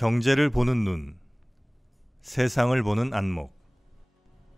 경제를 보는 눈, 세상을 보는 안목.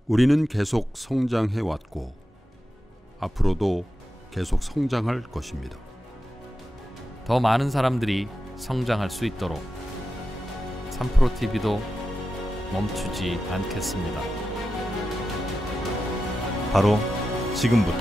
우리는 계속 성장해 왔고 앞으로도 계속 성장할 것입니다. 더 많은 사람들이 성장할 수 있도록 3프로 TV도 멈추지 않겠습니다. 바로 지금부터.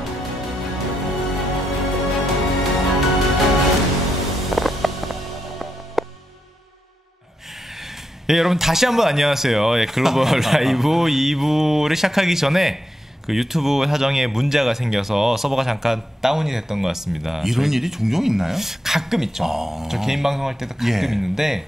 예, 여러분 다시 한번 안녕하세요. 예, 글로벌 라이브 2부를 시작하기 전에 그 유튜브 사정에 문제가 생겨서 서버가 잠깐 다운이 됐던 것 같습니다. 이런 저희 일이 종종 있나요? 가끔 있죠. 아. 저 개인 방송할 때도 가끔 예. 있는데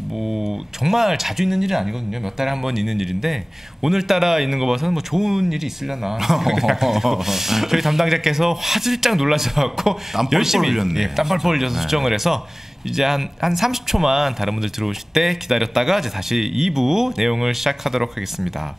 뭐 정말 자주 있는 일은 아니거든요. 몇 달에 한 번 있는 일인데 오늘따라 있는 거 봐서는 뭐 좋은 일이 있으려나 저희 담당자께서 화들짝 놀라셔갖고 땀 열심히 뻘뻘 흘렸네. 예, 땀 뻘뻘 흘려서 네. 수정을 해서 이제 한, 한 30초만 다른 분들 들어오실 때 기다렸다가 이제 다시 2부 내용을 시작하도록 하겠습니다.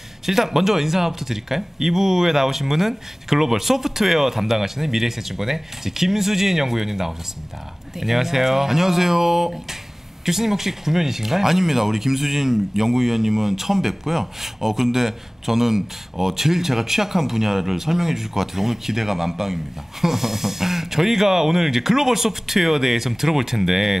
일단 먼저 인사부터 드릴까요? 2부에 나오신 분은 글로벌 소프트웨어 담당하시는 미래에셋증권의 김수진 연구위원님 나오셨습니다. 네, 안녕하세요. 안녕하세요. 교수님 혹시 구면이신가요? 아닙니다. 우리 김수진 연구위원님은 처음 뵙고요. 어 그런데 저는 어 제일 제가 취약한 분야를 설명해 주실 것 같아서 오늘 기대가 만빵입니다. 저희가 오늘 이제 글로벌 소프트웨어에 대해서 좀 들어볼 텐데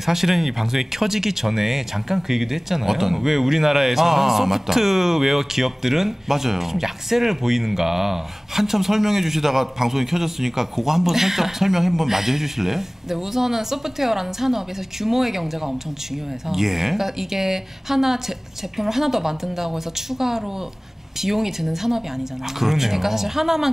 사실은 이 방송이 켜지기 전에 잠깐 그 얘기도 했잖아요. 어떤? 왜 우리나라에서는 아, 아, 맞다. 소프트웨어 기업들은 맞아요. 좀 약세를 보이는가? 한참 설명해 주시다가 방송이 켜졌으니까 그거 한번 살짝 설명 한번 마저 해 주실래요? 네, 우선은 소프트웨어라는 사실 규모의 경제가 엄청 중요 해서 예. 그러니까 이게 하나 제, 제품을 하나 더 만든다고 해서 추가로 비용이 드는 산업이 아니잖아요. 그렇죠. 그러니까 사실 하나만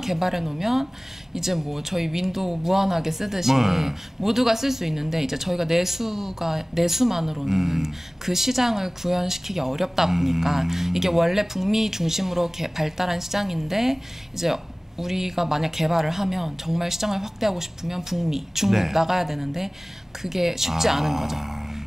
개발해 놓으면 이제 뭐 저희 윈도우 무한하게 쓰듯이 네. 모두가 쓸 수 있는데 이제 저희가 내수가 내수만으로는 음. 그 시장을 구현시키기 어렵다 보니까 음. 이게 원래 북미 중심으로 개- 발달한 시장인데 이제 우리가 만약 개발을 하면 정말 시장을 확대하고 싶으면 북미, 중국 네. 나가야 되는데 그게 쉽지 아. 않은 거죠.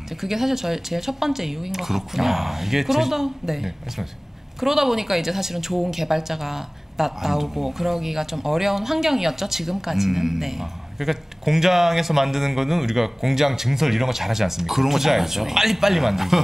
이제 그게 사실 저희 제일 첫 번째 이유인 것 그렇구나. 같고요. 아, 이게 그러다 네. 네, 말씀하세요. 그러다 보니까 이제 사실은 좋은 개발자가 나, 나오고 그러기가 좀 어려운 환경이었죠 지금까지는. 음. 네. 아, 그러니까 공장에서 만드는 거는 우리가 공장 증설 이런 거 잘하지 않습니까? 그런 거 잘하죠. 빨리 빨리 만들고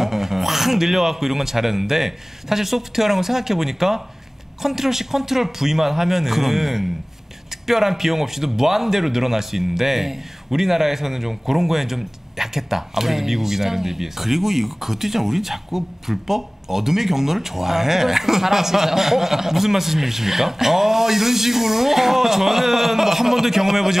확 늘려갖고 이런 건 잘하는데 사실 소프트웨어라는 거 생각해 보니까 control C control V만 하면은 그럼요. 특별한 비용 없이도 무한대로 늘어날 수 있는데 네. 우리나라에서는 좀 그런 거에 좀 약했다. 아무래도 네, 미국이나 이런 데 비해서. 그리고 이거 그것도 있잖아. 우린 자꾸 불법 어둠의 경로를 아, 좋아해. 좀 잘하시죠. 무슨 말씀이십니까? 어 이런 식으로 어, 저는 뭐 한 번도 경험해보지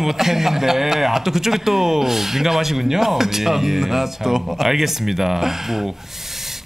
못했는데 아 또 그쪽에 또 민감하시군요. 예, 참나 참. 또. 알겠습니다. 뭐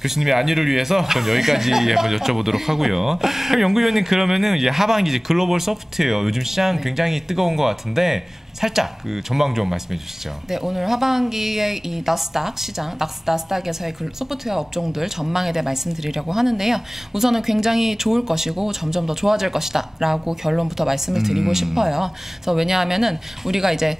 교수님의 안위를 위해서 그럼 여기까지 한번 여쭤보도록 하고요. 그럼 연구위원님 그러면은 이제 하반기 이제 글로벌 소프트웨어 요즘 시장 네. 굉장히 뜨거운 것 같은데 살짝 그 전망 좀 말씀해 주시죠. 네, 오늘 하반기에 이 나스닥 시장, 나스, 나스닥에서의 글- 소프트웨어 업종들 전망에 대해 말씀드리려고 하는데요. 우선은 굉장히 좋을 것이고 점점 더 좋아질 것이다라고 결론부터 말씀을 드리고 음. 싶어요. 그래서 왜냐하면은 우리가 이제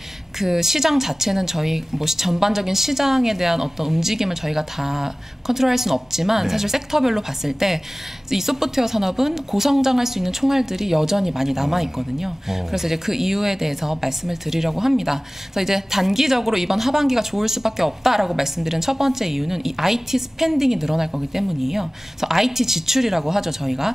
그 시장 자체는 저희 뭐 시- 전반적인 시장에 대한 어떤 움직임을 저희가 다 컨트롤할 수는 없지만 네. 사실 섹터별로 봤을 때 이 소프트웨어 산업은 고성장할 수 있는 총알들이 여전히 많이 남아 있거든요. 어. 그래서 이제 그 이유에 대해서 말씀을 드리려고 합니다. 그래서 이제 단기적으로 이번 하반기가 좋을 수밖에 없다라고 말씀드린 첫 번째 이유는 이 IT 스펜딩이 늘어날 거기 때문이에요. 그래서 IT 지출이라고 하죠 저희가.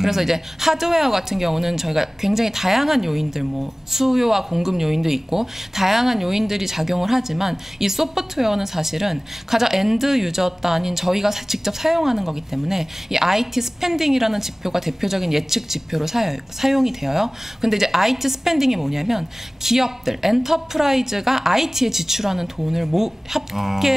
그래서 이제 하드웨어 같은 경우는 저희가 굉장히 다양한 요인들 뭐 수요와 공급 요인도 있고 다양한 요인들이 작용을 하지만 이 소프트웨어는 사실은 가장 end user 단인 저희가 사- 직접 사용하는 거기 때문에 이 IT 스펜딩이라는 지표가 대표적인 예측 지표로 사용이 되어요. 근데 이제 IT 스펜딩이 뭐냐면 기업 들, enterprise가 IT에 지출하는 돈을 모, 합계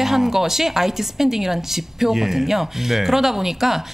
한 아. 것이 IT 스펜딩이라는 지표거든요. 예. 네. 그러다 보니까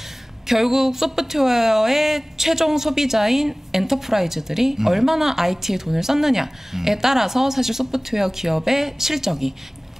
결국 소프트웨어의 최종 소비자인 enterprise들이 얼마나 IT에 돈을 썼느냐에 따라서 사실 소프트웨어 기업의 실적이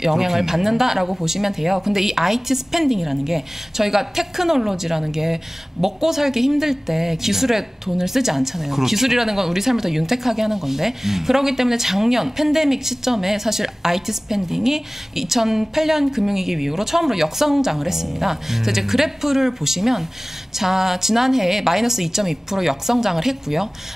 영향을. 받는다라고 보시면 돼요. 근데 이 IT 스펜딩이라는 게 저희가 테크놀로지라는 게 먹고 살기 힘들 때 기술에 돈을 쓰지 않잖아요. 그렇죠. 기술이라는 건 우리 삶을 더 윤택하게 하는 건데 그렇기 때문에 작년 팬데믹 시점에 사실 IT 스펜딩이 2008년 금융위기 이후로 처음으로 역성장을 했습니다. 그래서 이제 그래프를 보시면 자 지난해에 마이너스 2.2% 역성장을 했고요.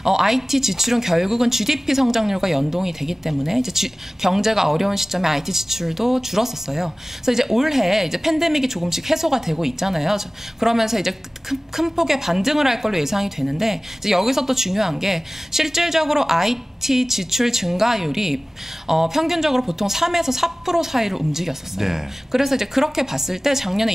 어, IT 지출은 결국은 GDP 성장률과 연동이 되기 때문에 이제 지- 경제가 어려운 시점에 IT 지출 을 기업들도 줄었었어요. 그래서 이제 올해 이제 팬데믹이 조금씩 해소가 되고 있잖아요. 저- 그러면서 이제 큰, 큰 폭의 반등을 할 걸로 예상이 되는데 이제 여기서 또 중요한 게 실질적으로 IT 지출 증가율이 어, 평균적으로 보통 3에서 4% 사이를 움직였었어요. 네. 그래서 이제 그렇게 봤을 때 작년에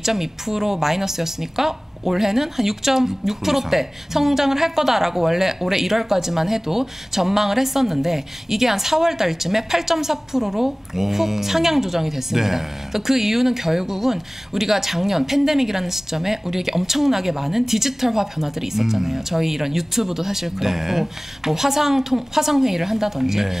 2.2% 마이너스였으니까 올해는 한 6.6%대 성장을 할 거다라고 원래 올해 1월까지만 해도 전망을 했었는데 이게 한 4월 달쯤에 8.4%로 오. 훅 상향 조정이 됐습니다. 네. 그 이유는 결국은 우리가 작년 팬데믹이라는 시점에 우리에게 엄청나게 많은 디지털화 변화들이 있었잖아요. 저희 이런 유튜브도 사실 그렇고 음. 네. 뭐 화상 통 화상 회의를 한다든지 네.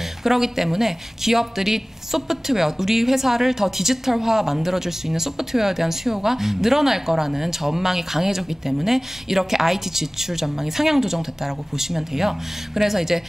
그러기 때문에 기업들이 소프트웨어 우리 회사를 더 디지털화 만들어 줄 수 있는 소프트웨어에 대한 수요가 음. 늘어날 거라는 전망이 강해 졌기 때문에 이렇게 IT 지출 전망이 상향 조정됐다라고 보시면 돼요. 음. 그래서 이제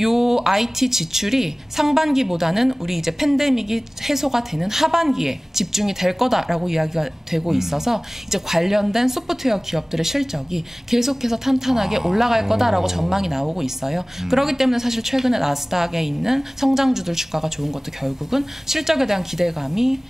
요 IT 지출이 상반기보다는 우리 이제 팬데믹이 해소가 되는 하반기에 집중이 될 거다라고 이야기가 되고 음. 있어서 이제 관련된 소프트웨어 기업들의 실적이 계속해서 탄탄하게 올라갈 거다라고 전망이 나오고 있어요. 음. 그렇기 때문에 사실 최근에 나스닥에 있는 성장주들 주가가 좋은 것도 결국은 실적에 대한 기대감이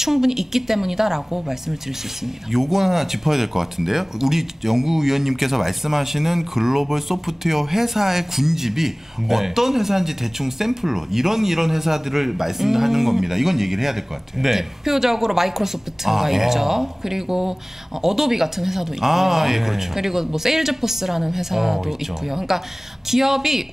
충분히 있기 때문이다라고 말씀을 드릴 수 있습니다. 요건 하나 짚어야 될 것 같은데요. 우리 연구위원님께서 말씀하시는 글로벌 소프트웨어 회사의 군집이 네. 어떤 회사인지 대충 샘플로 이런 이런 회사들을 말씀하는 겁니다. 이건 얘기를 해야 될 것 같아요. 네. 대표적으로 마이크로소프트가 아, 예. 있죠. 그리고 어, 어도비 같은 회사도 있고요. 아, 예, 그렇죠. 그리고 뭐 세일즈포스라는 회사도 어. 있고요. 그러니까 기업이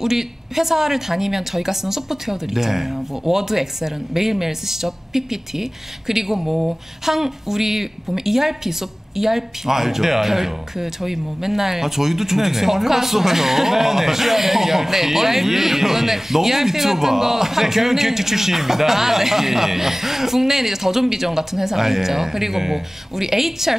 우리 회사를 다니면 저희가 쓰는 소프트웨어들 네. 있잖아요. 뭐 워드, 엑셀은 매일매일 쓰시죠. PPT. 그리고 뭐한 우리 보면 ERP 소 ERP 아, 알죠. 네, 별- 알죠. 그 저희 뭐 맨날 아, 저희도 조직. 생활 해봤어요. 네네. CRM, ERP. 네, 예, ERP 예, 예. 이거는 너무 ERP 같은 봐. 거 네, 경영 국내- 기획 출신입니다. 아, 네. 예, 예, 예. 국내에는 이제 더존비즈온 같은 회사가 아, 예. 있죠. 그리고 네. 뭐 우리 HR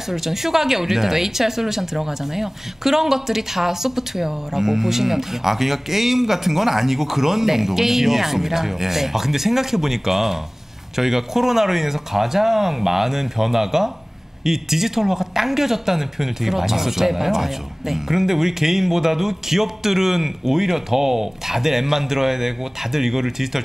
솔루션 휴가계 올릴 때도 네. HR 솔루션 들어가잖아요. 그런 것들이 다 소프트웨어라고 음. 보시면 돼요. 아, 그러니까 게임 같은 건 아니고 그런 네, 정도군요. 게임이 아니라 소프트웨어. 네. 아 근데 생각해 보니까 저희가 코로나로 인해서 가장 많은 변화가 이 디지털화가 당겨졌다는 표현을 되게 많이 그렇죠. 썼잖아요. 네. 네. 음. 그런데 우리 개인보다도 기업들은 오히려 더 다들 앱 만들어야 되고 다들 이거를 디지털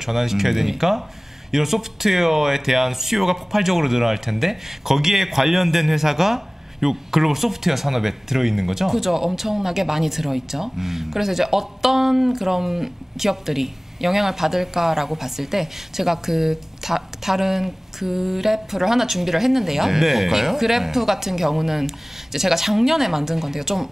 전환시켜야 음. 되니까 이런 소프트웨어에 대한 수요가 폭발적으로 늘어날 텐데 거기에 관련된 회사가 요 글로벌 소프트웨어 산업에 들어 있는 거죠. 그죠. 엄청나게 많이 들어있죠. 음. 그래서 이제 어떤 그런 기업들이 영향을 받을까라고 봤을 때 제가 그 다, 다른 그래프를 하나 준비를 했는데요. 네, 네. 이 그래프 네. 같은 경우는 이제 제가 작년에 만든 건데요. 좀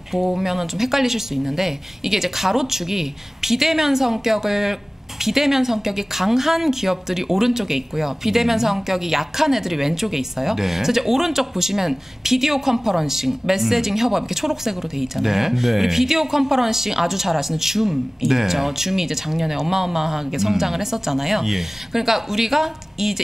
보면은 좀 헷갈리실 수 있는데 이게 이제 가로축이 비대면 성격을 비대면 성격이 강한 기업들이 오른쪽에 있고요. 비대면 성격이 약한 애들이 왼쪽에 있어요. 음. 네. 그래서 이제 오른쪽 보시면 video conferencing, messaging 협업 이렇게 초록색으로 돼 있잖아요. 네. 네. 우리 video conferencing 아주 잘 아시는 줌이 네. 있죠. 줌이 이제 작년에 어마어마하게 성장을 했었잖아요. 예. 그러니까 우리가 이제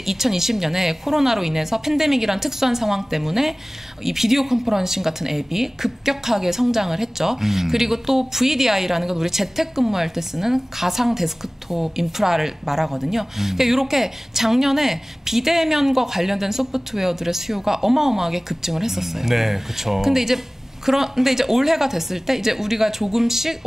2020년에 코로나로 인해서 팬데믹이란 특수한 상황 때문에 이 video conferencing 같은 앱이 급격하게 성장을 했죠. 음. 그리고 또 VDI라는 건 우리 재택근무할 때 쓰는 가상 데스크톱 인프라를 말하거든요. 음. 그러니까 이렇게 작년에 비대면과 관련된 소프트웨어들의 수요가 어마어마하게 급증을 했었어요. 네, 그렇죠. 근데 이제 그런데 이제 올해가 됐을 때 이제 우리가 조금씩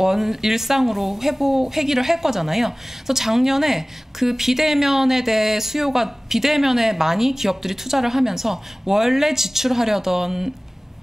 원 일상으로 회복 회기를 할 거잖아요. 그래서 작년에 그 비대면에 대해 수요가 비대면에 많이 기업들이 투자를 하면서 원래 지출하려던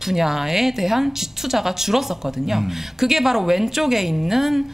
분야에 대한 지- 투자가 줄었었거든요. 음. 그게 바로 왼쪽에 있는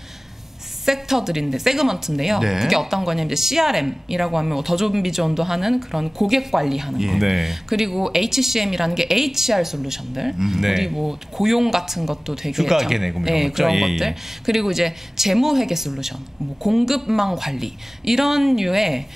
섹터들인데 세그먼트인데요. 네. 그게 어떤 거냐면 이제 CRM이라고 하면 뭐 더존비존도 하는 그런 고객 관리하는 예. 거. 네. 그리고 HCM이라는 게 HR 솔루션들, 네. 우리 뭐 고용 같은 것도 되게 휴가계 참- 내고 뭐 네, 거죠? 그런 예, 것들. 예. 그리고 이제 재무 회계 솔루션, 뭐 공급망 관리 이런 류의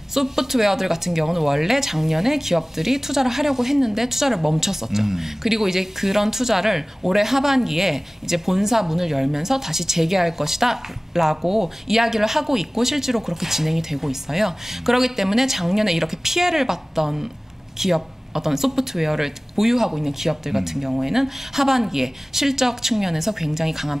소프트웨어들 같은 경우는 원래 작년에 기업들이 투자를 하려고 했는데 투자를 멈췄었죠. 음. 그리고 이제 그런 투자를 올해 하반기에 이제 본사 문을 열면서 다시 재개할 것이다라고 이야기를 하고 있고 실제로 그렇게 진행이 되고 있어요. 그렇기 때문에 작년에 이렇게 피해를 봤던 기업 어떤 소프트웨어를 보유하고 있는 기업들 같은 경우에는 하반기에 실적 측면에서 굉장히 강한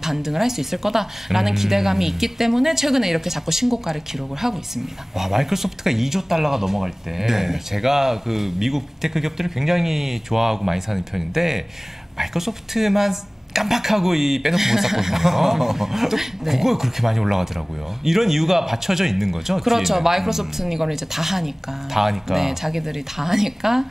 반등을 할 수 있을 거다라는 기대감이 있기 때문에 최근에 이렇게 자꾸 신고가를 기록을 하고 있습니다. 와 마이크로소프트가 2조 달러가 넘어갈 때 네. 제가 그 미국 테크 기업들을 굉장히 좋아하고 많이 사는 편인데 마이크로소프트만 깜빡하고 이 빼놓고 못 샀거든요. 또 네. 그거에 그렇게 많이 올라가더라고요. 이런 이유가 받쳐져 있는 거죠. 그렇죠. 뒤에는. 마이크로소프트는 이걸 이제 다 하니까. 다 하니까. 네, 자기들이 다 하니까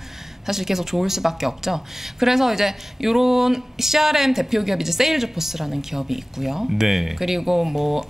사실 계속 좋을 수밖에 없죠. 그래서 이제 요런 CRM 대표 기업이 이제 세일즈포스라는 기업이 있고요. 네. 그리고 뭐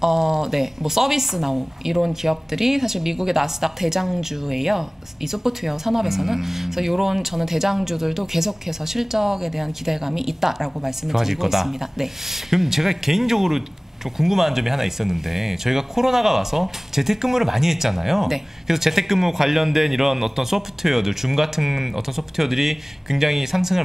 어, 네, 뭐 서비스 나우 이런 기업들이 사실 미국의 나스닥 대장주예요. 이 소프트웨어 산업에서는. 음. 그래서 이런 저는 대장주들도 계속해서 실적에 대한 기대감이 있다라고 말씀을 드리고 거다. 있습니다. 네. 그럼 제가 개인적으로 좀 궁금한 점이 하나 있었는데 저희가 코로나가 와서 재택근무를 많이 했잖아요. 네. 그래서 재택근무 관련된 이런 어떤 소프트웨어들, 줌 같은 어떤 소프트웨어들이 굉장히 상승을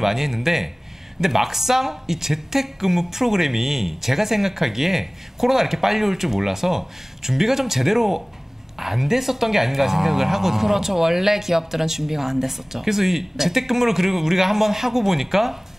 많이 했는데 근데 막상 이 재택근무 프로그램이 제가 생각하기에 코로나 이렇게 빨리 올 줄 몰라서 준비가 좀 제대로 안 됐었던 게 아닌가 생각을 하거든요. 그렇죠. 원래 기업들은 준비가 안 됐었죠. 그래서 이 네. 재택근무를 그리고 우리가 한번 하고 보니까 이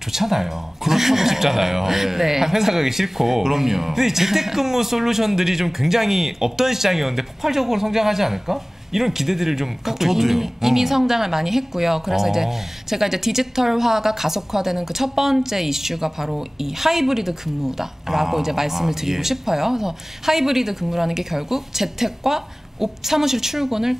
좋잖아요. 그렇게 하고 싶잖아요. 네. 한 회사 가기 싫고. 그럼요. 근데 이 재택근무 솔루션들이 좀 굉장히 없던 시장이었는데 폭발적으로 성장하지 않을까? 이런 기대들을 좀 갖고. 있거든요. 이미, 이미 어. 성장을 많이 했고요. 그래서 어. 이제 제가 이제 디지털화가 가속화되는 그 첫 번째 이슈가 바로 이 하이브리드 근무다라고 아, 이제 말씀을 아, 드리고 예. 싶어요. 그래서 하이브리드 근무라는 게 결국 재택과 옵- 사무실 출근을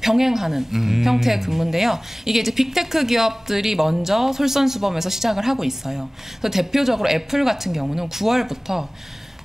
병행하는 음. 형태의 근무인데요. 이게 이제 빅테크 기업들이 먼저 솔선수범해서 시작을 하고 있어요. 그래서 대표적으로 애플 같은 경우는 9월부터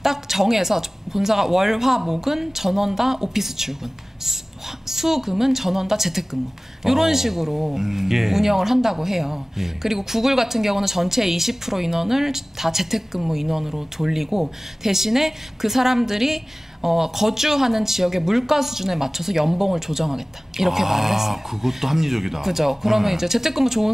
딱 정해서 본사가 월, 화, 목은 전원 다 오피스 출근, 수, 화- 수 금은 전원 다 재택근무 이런 어. 식으로 음. 예. 운영을 한다고 해요. 예. 그리고 구글 같은 경우는 전체 20% 인원을 다 재택근무 인원으로 돌리고 대신에 그 사람들이 어, 거주하는 지역의 물가 수준에 맞춰서 연봉을 조정하겠다 이렇게 아, 말을 했어요. 그것도 합리적이다. 그죠. 그러면 네. 이제 재택근무 좋은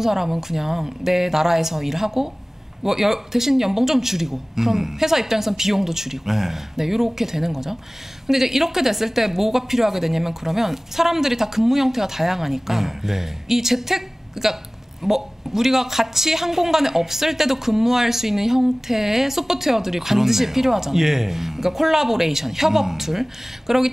사람은 그냥 내 나라에서 일하고 뭐 여- 대신 연봉 좀 줄이고 그럼 음. 회사 입장에선 비용도 줄이고 네. 네, 이렇게 되는 거죠. 근데 이제 이렇게 됐을 때 뭐가 필요하게 되냐면 그러면 사람들이 다 근무 형태가 다양하니까 네. 네. 이 재택 그러니까 뭐 우리가 같이 한 공간에 없을 때도 근무할 수 있는 형태의 소프트웨어들이 반드시 그렇네요. 필요하잖아요. 예. 그러니까 콜라보레이션, 협업 음. tool. 그렇기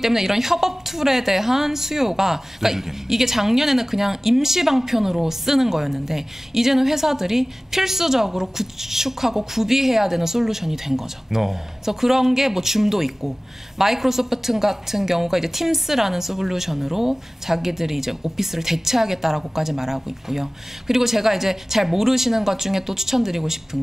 때문에 이런 협업 tool에 대한 수요가 그러니까 늘겠네. 이게 작년에는 그냥 임시 방편으로 쓰는 거였는데 이제는 회사들이 필수적으로 구축하고 구비해야 되는 솔루션이 된 거죠. 너. 그래서 그런 게 뭐 Zoom도 있고 마이크로소프트 같은 경우가 이제 Teams라는 솔루션으로 자기들이 이제 오피스를 대체하겠다라고까지 말하고 있고요. 그리고 제가 이제 잘 모르시는 것 중에 또 추천드리고 싶은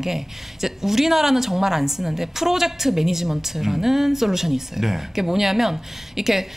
게 이제 우리나라는 정말 안 쓰는데 프로젝트 매니지먼트라는 솔루션이 있어요. 네. 그게 뭐냐면 이렇게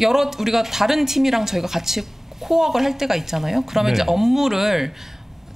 여러 우리가 다른 팀이랑 저희가 같이 코워크를 할 때가 있잖아요. 그러면 네. 이제 업무를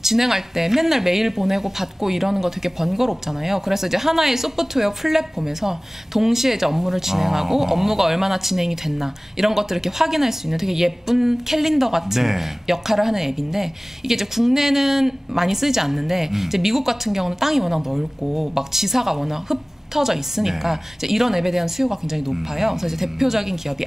진행할 때 맨날 메일 보내고 받고 이러는 거 되게 번거롭잖아요. 그래서 이제 하나의 소프트웨어 플랫폼에서 동시에 이제 업무를 진행하고 아. 업무가 얼마나 진행이 됐나 이런 것들을 이렇게 확인할 수 있는 되게 예쁜 캘린더 같은 네. 역할을 하는 앱인데 이게 이제 국내는 많이 쓰지 않는데 음. 이제 미국 같은 경우는 땅이 워낙 넓고 막 지사가 워낙 흩어져 있으니까 네. 이런 앱에 대한 수요가 굉장히 높아요. 음. 그래서 이제 대표적인 기업이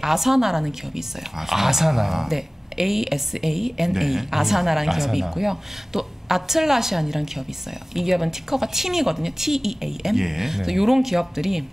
Asana라는 기업이 있어요. Asana. 네. A S A N A 네. Asana라는 Asana. 기업이 있고요. 또 Atlassian이라는 기업이 있어요. 이 기업은 티커가 팀이거든요. T E A M. 예. 그래서 이런 기업들이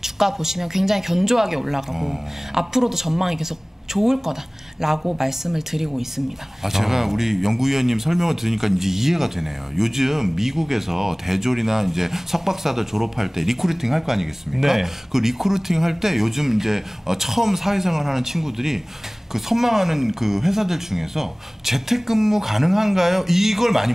주가 보시면 굉장히 견조하게 올라가고 어. 앞으로도 전망이 계속 좋을 거다라고 말씀을 드리고 있습니다. 아, 제가 우리 연구위원님 설명을 들으니까 이제 이해가 되네요. 요즘 미국에서 대졸이나 이제 석박사들 졸업할 때 recruiting 할 거 아니겠습니까? 네. 그 recruiting 할 때 요즘 이제 어, 처음 사회생활 하는 친구들이 그 선망하는 그 회사들 중에서 재택근무 가능한가요? 이걸 많이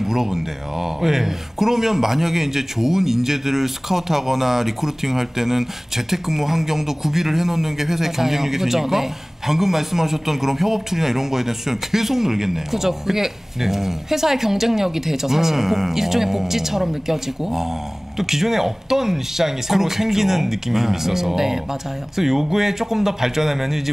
물어본대요. 네. 그러면 만약에 이제 좋은 인재들을 스카우트하거나 recruiting 할 때는 재택근무 환경도 구비를 해놓는 게 회사의 맞아요. 경쟁력이 그죠, 되니까 네. 방금 말씀하셨던 그런 협업 툴이나 이런 거에 대한 수요는 계속 늘겠네요. 그죠? 그게 네. 어. 회사의 경쟁력이 되죠. 사실 네. 복- 일종의 어. 복지처럼 느껴지고. 아. 또 기존에 없던 시장이 새로 그렇겠죠. 생기는 느낌이 좀 네. 있어서. 음, 네, 맞아요. 그래서 요거에 조금 더 발전하면 이제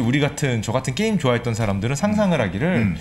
우리 같은 저 같은 게임 좋아 했던 사람들은 상상을 하기를 음.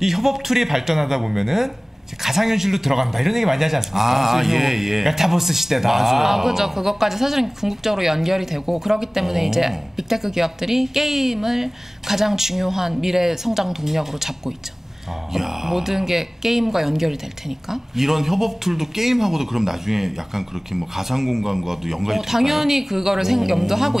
이 협업 툴이 발전하다 보면은 가상현실로 들어간다 이런 얘기 많이 하지 않습니까? 아, 그래서 예, 예. 메타버스 시대다. 맞아요. 아, 그죠. 그것까지 사실은 궁극적으로 연결이 되고 그렇기 때문에 오. 이제 빅테크 기업들이 게임을 가장 중요한 미래 성장 동력으로 잡고 있죠. 아. 야. 모든 게 게임과 연결이 될 테니까. 이런 협업 툴도 게임하고도 그럼 나중에 약간 그렇게 뭐 가상 공간과도 연관이 어, 될까요? 당연히 그거를 생, 오. 염두하고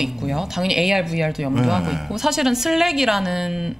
있고요. 당연히 AR, VR도 염두하고 네. 있고 사실은 Slack이라는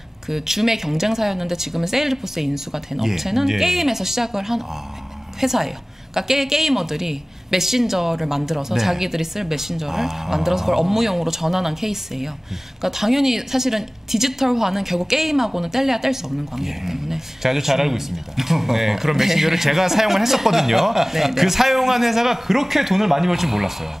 그 줌의 경쟁사였는데 지금은 세일즈포스에 인수가 된 예, 업체는 예. 게임에서 시작을 한 아. 회사예요. 그러니까 게, 게이머들이 메신저를 만들어서 네. 자기들이 쓸 메신저를 아. 만들어서 그걸 업무용으로 전환한 케이스예요. 그러니까 당연히 사실은 디지털화는 결국 게임하고는 뗄래야 뗄 수 없는 관계이기 예. 때문에 제가 아주 잘 알고 있습니다. 네, 그런 메신저를 제가 사용을 했었거든요. 네, 네. 그 사용한 회사가 그렇게 돈을 많이 벌 줄 몰랐어요.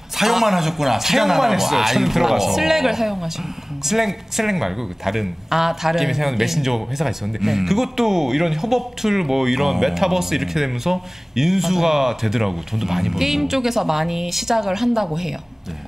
사용만 하셨구나. 사용만 했어요. 저는. 들어가서. 슬랙을 사용하시는 건가요? Slack Slack 말고 그 다른 아 다른 게임에 사용하는 예. 메신저 회사가 있었는데 네. 그것도 이런 협업 툴 뭐 이런 어. 메타버스 이렇게 되면서 인수가 되더라고 돈도 많이 벌고 게임 쪽에서 많이 시작을 한다고 해요.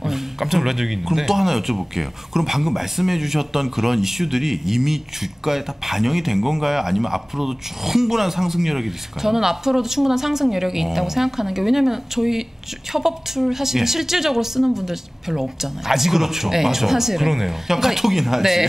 어, 깜짝 놀란 적이 있는데 그럼 또 하나 여쭤볼게요. 그럼 방금 말씀해 주셨던 그런 이슈들이 이미 주가에 다 반영이 된 건가요? 아니면 앞으로도 충분한 상승 여력이 있을까요? 저는 앞으로도 충분한 상승 여력이 있다고 어. 생각하는 게 왜냐면 저희 주- 협업 툴 사실 예. 은 실질적으로 쓰는 분들 별로 없잖아요. 아직은 그렇죠. 네, 맞아. 사실은. 그러네요. 그냥 카톡이나 하지. 네.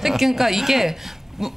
그러니까 이게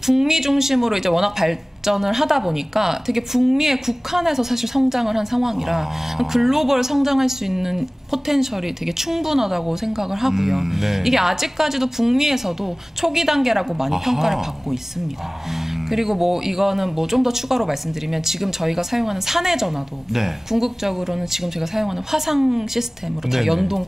북미 중심으로 이제 워낙 발 전을 하다 보니까 되게 북미에 국한해서 사실 성장을 한 상황이라 아. 글로벌 성장할 수 있는 포텐셜이 되게 충분하다고 생각을 하고요. 음, 네. 이게 아직까지도 북미에서도 초기 단계라고 많이 아하. 평가를 받고 있습니다. 음. 그리고 뭐 이거는 뭐 좀 더 추가로 말씀드리면 지금 저희가 사용하는 사내 전화도 네. 궁극적으로는 지금 제가 사용하는 화상 시스템으로 다 네네. 연동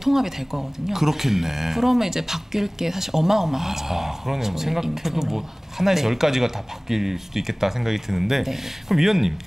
통합이 될 거거든요. 그렇겠네. 그러면 이제 바뀔 게 사실 어마어마하죠. 아 그러네요. 생각해도. 뭐 하나에서 네. 열 가지가 다 바뀔 수도 있겠다 생각이 드는데 네. 그럼 위원님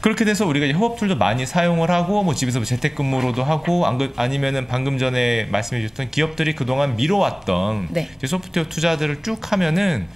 그렇게 돼서 우리가 이제 협업 툴도 많이 사용을 하고 뭐 집에서 재택근무로도 하고 안 그- 아니면은 방금 전에 말씀해 주셨던 기업들이 그동안 미뤄왔던 네. 소프트웨어 투자들을 쭉 하면은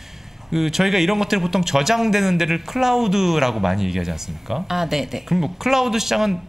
그 저희가 이런 것들이 보통 저장되는 데를 클라우드라고 많이 얘기하지 않습니까? 아, 네, 네. 그럼 뭐 클라우드 시장은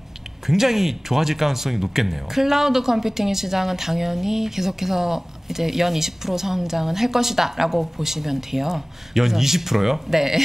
굉장히 좋아질 가능성이 높겠네요. 클라우드 컴퓨팅 시장은 당연히 계속해서 이제 연 20% 성장은 할 것이다라고 보시면 돼요. 연 그래서- 20%요? 네.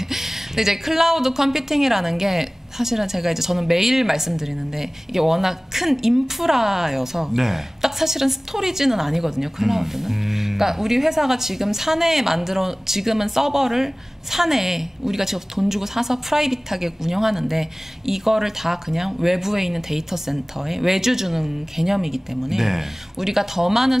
근데 이제 클라우드 컴퓨팅이라는 게 사실은 제가 이제 저는 매일 말씀드리는데 이게 워낙 큰 인프라여서 네. 딱 사실은 storage는 아니거든요. 클라우드는. 음. 그러니까 우리 회사가 지금 사내에 만들어 지금은 서버를 사내에 우리가 지금 돈 주고 사서 private하게 운영하는데 이거를 다 그냥 외부에 있는 데이터 센터에 외주 주는 개념이기 때문에 네. 우리가 더 많은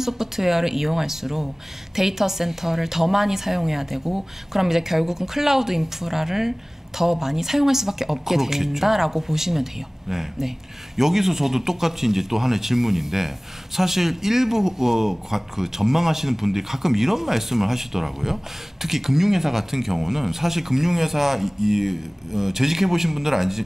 소프트웨어를 이용할수록 데이터 센터를 더 많이 사용해야 되고 그럼 이제 결국은 클라우드 인프라를 더 많이 사용할 수밖에 없게 그렇겠죠. 된다라고 보시면 돼요. 네. 네. 여기서 저도 똑같이 이제 또 하나의 질문인데 사실 일부 어, 과- 그 전망하시는 분들이 가끔 이런 말씀을 하시더라고요. 특히 금융회사 같은 경우는 사실 금융회사 이, 이, 어, 재직해 보신 분들은 아시,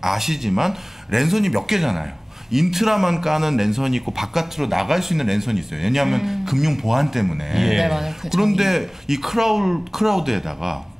아시지만 랜선이 몇 개잖아요. intra만 까는 랜선이 있고 바깥으로 나갈 수 있는 랜선이 있어요. 왜냐하면 금융 보안 때문에. 예. 네. 그 그런데 이 크라우, 크라우드에다가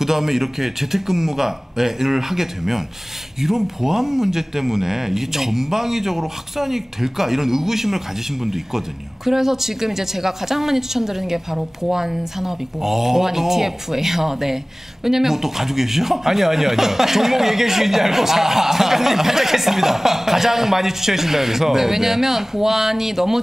그 다음에 이렇게 재택근무가를 하게 되면 이런 보안 문제 때문에 이게 네. 전방위적으로 확산이 될까 이런 의구심을 가지신 분도 있거든요. 그래서 지금 이제 제가 가장 많이 추천드리는 게 바로 보안 산업이고 어, 보안 또. ETF예요. 네. 왜냐면 뭐 또 가지고 계시죠? 아니요, 아니요, 아니요. 종목 얘기해 주신지 알고 자- 잠깐 발작했습니다. 가장 많이 추천해 주신다 그래서. 네, 네. 왜냐하면 보안이 너무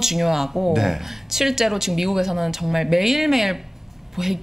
중요하고 네. 실제로 지금 미국에서는 정말 매일매일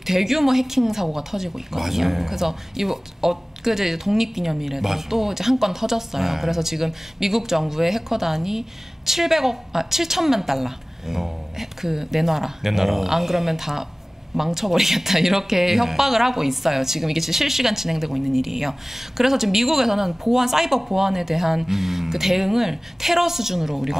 대규모 해킹 사고가 터지고 있거든요. 맞아요. 그래서 이거 엊그제 이제 독립기념일에도 맞아요. 또 이제 한 건 터졌어요. 네. 그래서 지금 미국 정부의 해커단이 700억 아 7천만 달러 어, 해- 그 내놔라. 내놔라. 어. 안 그러면 다 망쳐버리겠다 이렇게 네. 협박을 하고 있어요. 지금 이게 실시간 진행되고 있는 일이에요. 그래서 지금 미국에서는 보안 사이버 보안에 대한 음. 그 대응을 테러 수준으로 우리가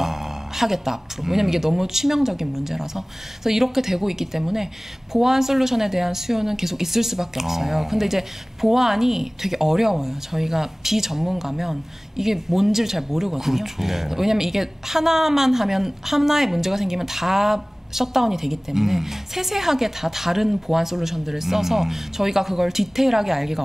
아. 하겠다 앞으로. 왜냐면 이게 너무 치명적인 문제라서. 그래서 이렇게 되고 있기 때문에 보안 솔루션에 대한 수요는 계속 있을 수밖에 없어요. 아. 근데 이제 보안이 되게 어려워요. 저희가 비전문가면 이게 뭔지를 잘 모르거든요. 그렇죠. 네. 왜냐면 이게 하나만 하면 하나의 문제가 생기면 다 셧다운이 되기 때문에 음. 세세하게 다 다른 보안 솔루션들을 써서 음. 저희가 그걸 디테일하게 알기가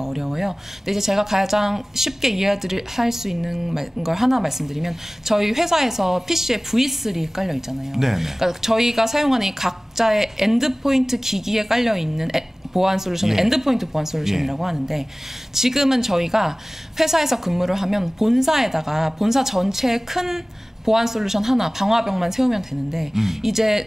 어려워요. 근데 이제 제가 가장 쉽게 이해를 할수 있는 말- 걸 하나 말씀드리면 저희 회사에서 PC에 V3 깔려 있잖아요. 네네. 그러니까 저희가 사용하는 이 각자의 endpoint 기기에 깔려 있는 에- 보안 솔루션을 예. endpoint 보안 솔루션이라고 하는데 지금은 저희가 회사에서 근무를 하면 본사에다가 본사 전체에 큰 보안 솔루션 하나 방화벽만 세우면 되는데 음. 이제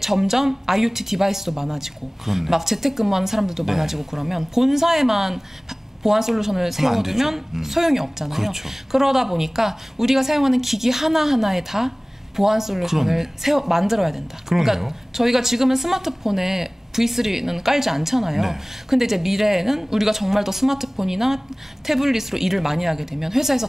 점점 IoT device도 많아지고 그렇네. 막 재택근무하는 사람들도 네. 많아지고 그러면 본사에만 바- 보안 솔루션을. 세워두면 음. 소용이 없잖아요. 그렇죠. 그러다 보니까 우리가 사용하는 기기 하나 하나에 다 보안 솔루션을. 세워 만들어야 된다. 그러네요. 그러니까 저희가 지금은 스마트폰에 V3는 깔지 않잖아요. 네. 근데 이제 미래에는 우리가 정말 더 스마트폰이나 태블릿으로 일을 많이 하게 되면 회사에서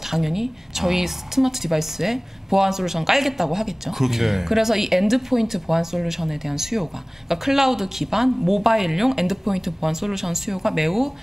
당연히 저희 스마트 device에 보안 솔루션 깔겠다고 하겠죠. 그렇게 네. 그래서 이 endpoint 보안 솔루션에 대한 수요가 그러니까 클라우드 기반 모바일용 endpoint 보안 솔루션 수요가 매우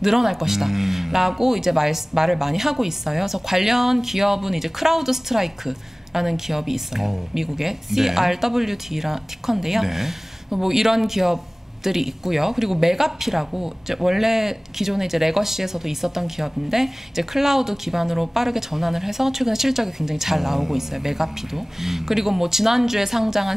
늘어날 것이다. 음. 라고 이제 말, 말을 많이 하고 있어요. 그래서 관련 기업은 이제 크라우드 스트라이크라는 기업이 있어요. 어. 미국의 네. CRWD라 ticker인데요. 네. 뭐 이런 기업 들이 있고요. 그리고 맥아피라고 원래 기존에 이제 legacy에서도 있었던 기업인데 이제 클라우드 기반으로 빠르게 전환을 해서 최근에 실적이 굉장히 잘 나오고 있어요. 맥아피도. 그리고 뭐 지난주에 상장한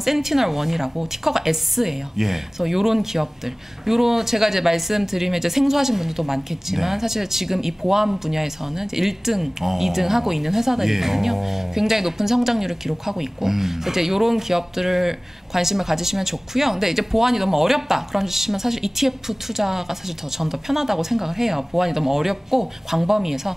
센티널 원이라고 티커가 S예요. 예. 그래서 요런 기업들, 요런 제가 이제 말씀드리면 이제 생소하신 분들도 많겠지만 네. 사실 지금 이 보안 분야에서는 이제 1등, 어. 2등 하고 있는 회사들이거든요. 어. 굉장히 높은 성장률을 기록하고 있고 음. 그래서 이제 요런 기업들을 관심을 가지시면 좋고요. 근데 이제 보안이 너무 어렵다 그러시면 사실 ETF 투자가 사실 더 전 더 편하다고 생각을 해요. 보안이 너무 어렵고 광범위해서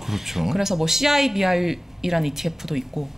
그렇죠. 그래서 뭐 CIBR이라는 ETF도 있고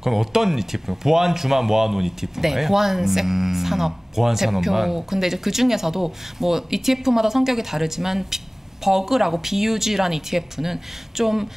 그럼 어떤 ETF? 보안 주만 모아놓은 ETF인가요? 네, 보안 섹 음. 산업 보안 대표. 산업만. 근데 이제 그 중에서도 뭐 ETF마다 성격이 다르지만 비- 버그라고 BUG라는 ETF는 좀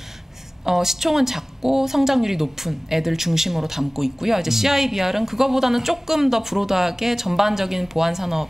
어, 시총은 작고 성장률이 높은 애들 중심으로 담고 있고요. 이제 CIBR은 그거보다는 조금 더 브로드하게 전반적인 보안 산업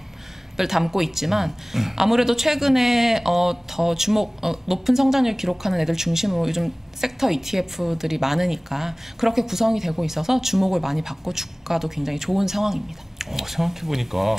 을 담고 있지만 아무래도 최근에 어, 더 주목 어, 높은 성장률 기록하는 애들 중심으로 요즘 섹터 ETF들이 많으니까 그렇게 구성이 되고 있어서 주목을 많이 받고 주가도 굉장히 좋은 상황입니다. 어, 생각해 보니까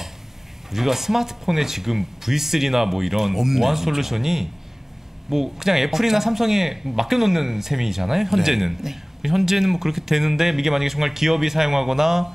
우리가 스마트폰에 지금 V3나 뭐 이런 없네, 보안 진짜. 솔루션이 뭐 그냥 애플이나 없죠. 삼성에 맡겨놓는 셈이잖아요. 현재는 네. 현재는 뭐 그렇게 되는데 이게 만약에 정말 기업이 사용하거나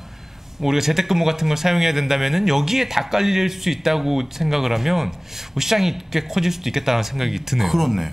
뭐 우리가 재택근무 같은 걸 사용해야 된다면은 여기에 다 깔릴 수 있다고 생각을 하면 뭐 시장이 꽤 커질 수도 있겠다는 생각이 드네요. 그렇네요.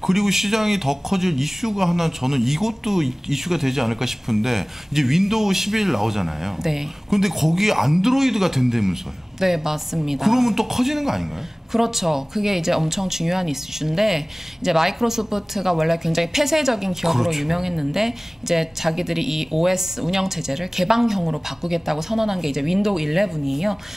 그리고 시장이 더 커질 이슈가 하나 저는 이것도 이- 이슈가 되지 않을까 싶은데 이제 윈도우 11 나오잖아요. 네. 근데 거기에 안드로이드가 된다면서요. 네, 맞습니다. 그러면 또 커지는 거 아닌가요? 그렇죠. 그게 이제 엄청 중요한 이슈인데 이제 마이크로소프트가 원래 굉장히 폐쇄적인 기업으로 그렇죠. 유명했는데 이제 자기들이 이 OS 운영 체제를 개방형으로 바꾸겠다고 선언한 게 이제 윈도우 11이에요.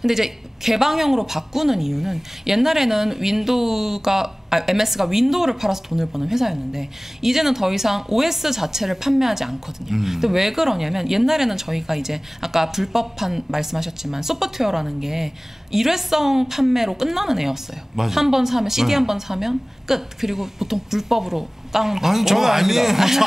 근데 이제 개방형으로 바꾸는 이유는 옛날에는 윈도우가 아, MS가 윈도우를 팔아서 돈을 버는 회사였는데 이제는 더 이상 OS 자체를 판매하지 않거든요. 음. 근데 왜 그러냐면 옛날에는 저희가 이제 아까 불법한 말씀하셨지만 소프트웨어라는 게 일회성 판매로 끝나는 애였어요. 한 번 사면 CD 네. 한번 사면 끝. 그리고 보통 불법으로 다운 아니 저 아니에요. 저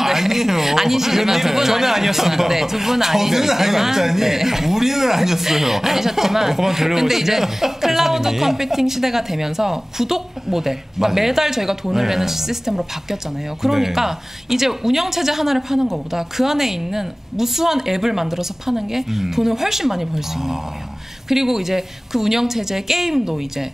아니에요. 아니시지만 두 분은 저는 아니시지만 네, 두 분은 아니시지만. 네. 우리는 아니었어요. 아니셨지만 근데 이제 클라우드. 컴퓨팅 시대가 되면서 구독 모델 그러니까. 매달 저희가 돈을 네. 내는 시스템으로 바뀌었잖아요. 그러니까 이제 운영 체제 하나를 파는 것보다 그 안에 있는 무수한 앱을 만들어서 파는 게 음. 돈을 훨씬 많이 벌 수 있는 아. 거예요. 그리고 이제 그 운영 체제에 게임도 이제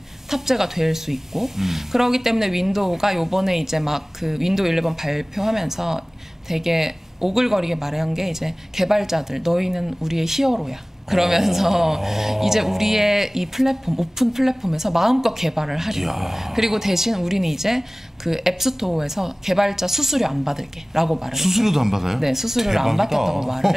탑재가 될 수 있고 음. 그러기 때문에 윈도우가 요번에 이제 막 그 윈도우 11 발표하면서 되게 오글거리게 말한 게 이제 개발자들 너희는 우리의 hero야. 그러면서 어. 이제 우리의 이 플랫폼 오픈 플랫폼에서 마음껏 개발을 하려. 이야. 그리고 대신 우리는 이제 그 앱스토어에서 개발자 수수료 안 받을게라고 말을 했어요. 수수료도 안 받아요? 네, 수수료를 안 대박이다. 받겠다고 말을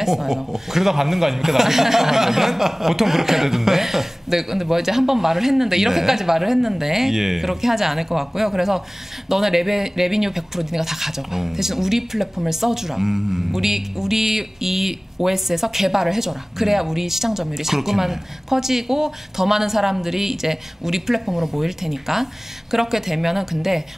했어요. 그러다 받는 거 아닙니까? 나중에 보통 그렇게 되던데. 네, 근데 뭐 이제 한 번 말을 했는데 이렇게까지 말을 했는데 예. 그렇게 하지 않을 것 같고요. 그래서 너네 reve, revenue 100% 니네가 다 가져가. 음. 대신 우리 플랫폼을 써주라고. 음. 우리 우리 이 OS에서 개발을 해줘라. 그래야 우리 시장 점유율이 자꾸만 음. 그렇겠네. 커지고 더 많은 사람들이 이제 우리 플랫폼으로 모일 테니까 그렇게 되면은 근데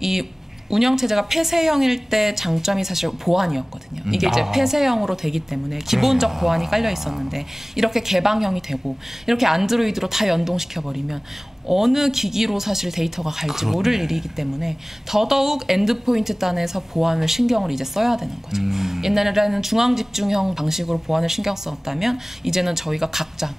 이 운영 체제가 폐쇄형일 때 장점이 사실 보안이었거든요. 이게 이제 아. 폐쇄형으로 되기 때문에 기본적 보안이 깔려 있었는데 이렇게 개방형이 되고 이렇게 안드로이드로 다 연동시켜 버리면 어느 기기로 사실 데이터가 갈지 그렇네. 모를 일이기 때문에 더더욱 endpoint 단에서 보안을 신경을 이제 써야 되는 거죠. 음. 옛날에는 중앙 집중형 방식으로 보안을 신경 썼다면 이제는 저희가 각자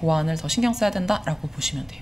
보안을 더 신경 써야 된다라고 보시면 돼요.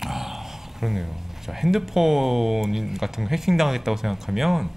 그러네요. 저 핸드폰 같은 거 해킹 당하겠다고 생각하면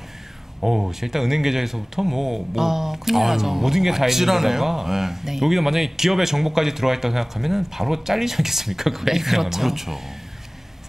어우 일단 은행 계좌에서부터 뭐, 뭐 아. 모든 게 다 있는 아찔하네요. 데다가 네. 네. 여기다 만약에 기업의 정보까지 들어와 있다고 생각하면은 바로 잘리지 않겠습니까? 네. 그렇죠. 그렇죠.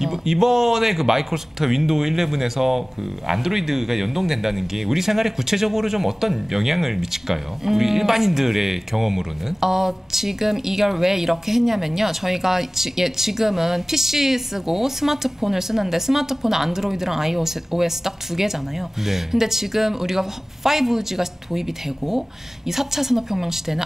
이번, 이번에 그 마이크로소프트가 윈도우 11에서 그 안드로이드가 연동된다는 게 우리 생활에 구체적으로 좀 어떤 영향을 미칠까요? 우리 음. 일반인들의 경험으로는 어, 지금 이걸 왜 이렇게 했냐면요. 저희가 지, 예, 지금은 PC 쓰고 스마트폰을 쓰는데 스마트폰은 안드로이드랑 iOS 딱두 개잖아요. 네. 근데 지금 우리가 5G가 도입이 되고 이 4차 산업혁명 시대는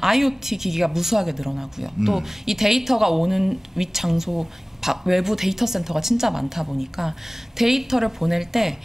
IoT 기기가 무수하게 늘어나고요. 또이 데이터가 오는 윗 장소 바- 외부 데이터 센터가 진짜 많다 보니까 데이터를 보낼 때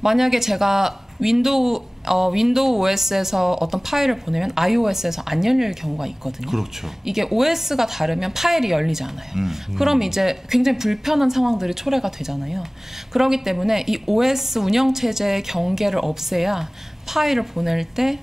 만약에 제가 윈도우 어, 윈도우 OS에서 어떤 파일을 보내면 iOS에서 안 열릴 경우가 있거든요. 그렇죠. 이게 OS가 다르면 파일이 열리지 않아요. 음. 그럼 이제 굉장히 불편한 상황들이 초래가 되잖아요. 그렇기 때문에 이 OS 운영 체제의 경계를 없애야 파일을 보낼 때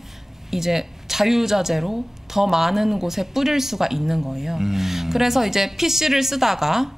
이제 자유자재로 더 많은 곳에 뿌릴 수가 있는 거예요. 음. 그래서 이제 PC를 쓰다가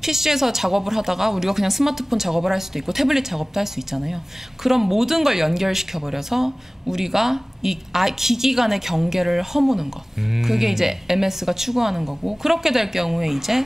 PC에서 작업을 하다가 우리가 그냥 스마트폰 작업을 할 수도 있고 태블릿 작업도 할 수 있잖아요. 그런 모든 걸 연결시켜 버려서 우리가 이 아- 기기 간의 경계를 허무는 것. 음. 그게 이제 MS가 추구하는 거고 그렇게 될 경우에 이제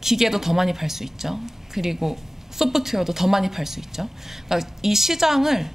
기계도 더 많이 팔 수 있죠. 그리고 소프트웨어도 더 많이 팔 수 있죠. 그러니까 이 시장을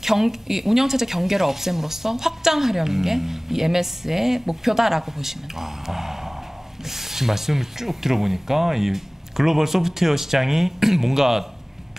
경, 이 운영체제 경계를 없앰으로써 확장하려는 게이 MS의 목표다라고 보시면 돼요. 지금 말씀을 쭉 들어보니까 이 글로벌 소프트웨어 시장이 뭔가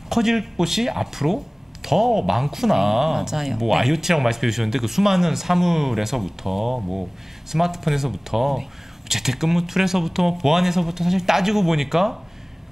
커질 곳이 앞으로 더 많구나. 네, 맞아요. 뭐 네. IoT라고 말씀해 주셨는데 그 수많은 사물에서부터 뭐 스마트폰에서부터 네. 재택근무 툴에서부터 뭐 보안에서부터 사실 따지고 보니까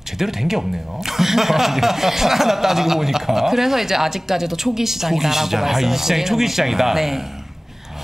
제대로 된 게 없네요. 하나하나 따지고 보니까. 그래서 이제 아직까지도 초기 시장이다라고 초기 시장. 아, 말씀을 이 시장이 초기. 시장이다. 네.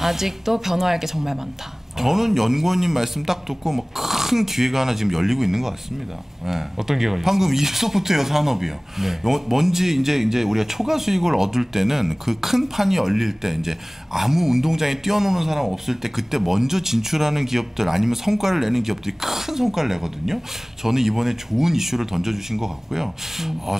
아직도 변화할 게 정말 많다. 저는 연구원님 말씀 딱 듣고 뭐 큰 기회가 하나 지금 열리고 있는 것 같습니다. 예. 어떤 게 걸렸어요? 방금 이 소프트웨어 산업이요. 네. 뭐- 뭔지 이제 이제 우리가 초과 수익을 얻을 때는 그 큰 판이 열릴 때 이제 아무 운동장에 뛰어노는 사람 없을 때 그때 먼저 진출하는 기업들 아니면 성과를 내는 기업들이 큰 성과를 내거든요. 저는 이번에 좋은 이슈를 던져주신 것 같고요. 아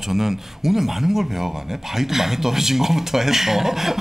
저는 오늘 많은 걸 배워가네. 바이도 많이 떨어진 것부터 해서.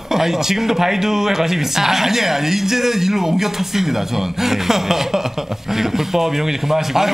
아니, 지금도 바이두에 관심 아, 있습니다. 아니에요, 아니 이제는 일로 옮겨 탔습니다. 전. 네, 네. 그리고 불법 이런 거 이제 그만하시고. 아 왜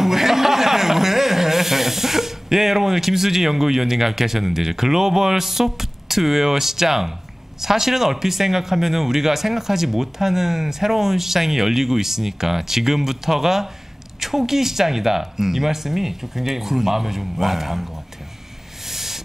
왜? 예, 여러분 오늘 김수진 연구위원님과 함께 하셨는데 글로벌 소프트웨어 시장 사실은 얼핏 생각하면은 우리가 생각하지 못하는 새로운 시장이 열리고 있으니까 지금부터가 초기 시장이다. 음. 이 말씀이 좀 굉장히 그러니까. 마음에 좀 네. 와닿은 것 같아요.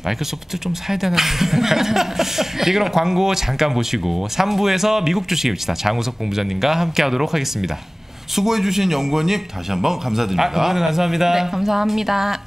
마이크로소프트 좀 사야 되는데. 예, 그럼 광고 잠깐 보시고 3부에서 미국 주식에 봅시다. 장우석 본부장님과 함께 하도록 하겠습니다. 수고해주신 연구원님 다시 한번 감사드립니다. 아, 감사합니다. 네, 감사합니다.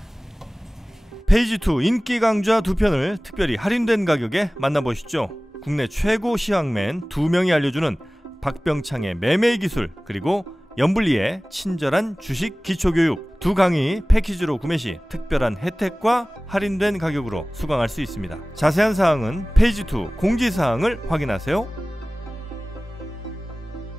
페이지 2 인기 강좌 두 편을 특별히 할인된 가격에 만나보시죠. 국내 최고 시황맨 두 명이 알려주는 박병창의 매매 기술 그리고 연불리의 친절한 주식 기초교육 두 강의 패키지로 구매 시 특별한 혜택과 할인된 가격으로 수강할 수 있습니다. 자세한 사항은 페이지 2 공지사항을 확인하세요.